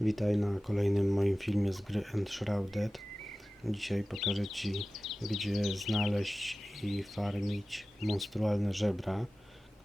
Witaj na kolejnym moim filmie z gry Enshrouded. Dzisiaj pokażę Ci, gdzie znaleźć i farmić monstrualne żebra,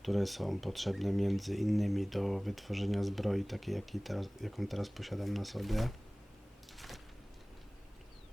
które są potrzebne między innymi do wytworzenia zbroi takiej, jaki teraz, jaką teraz posiadam na sobie.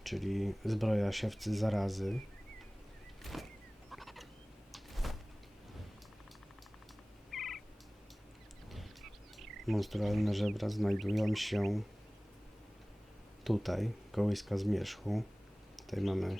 Czyli zbroja siewcy zarazy. Monstrualne żebra znajdują się tutaj, kołyska zmierzchu. Tutaj mamy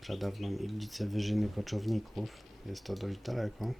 pradawną iglicę wyżyny koczowników. Jest to dość daleko.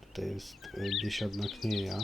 Tutaj jest y, biesiadna knieja.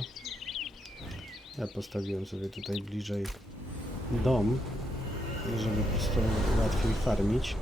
Ja postawiłem sobie tutaj bliżej dom, żeby po prostu łatwiej farmić.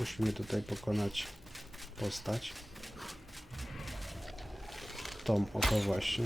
Musimy tutaj pokonać postać. Tą oto właśnie.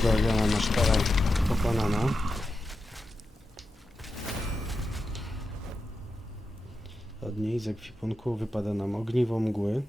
Strugowiona na szpara pokonana. Od niej z ekwipunku wypada nam ogniwo mgły,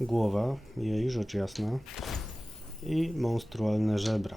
głowa jej, rzecz jasna, i monstrualne żebra.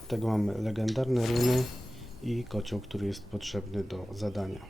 Do tego mamy legendarne runy i kocioł, który jest potrzebny do zadania.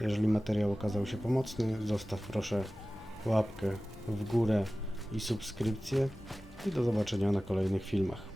Jeżeli materiał okazał się pomocny, zostaw proszę łapkę w górę i subskrypcję i do zobaczenia na kolejnych filmach.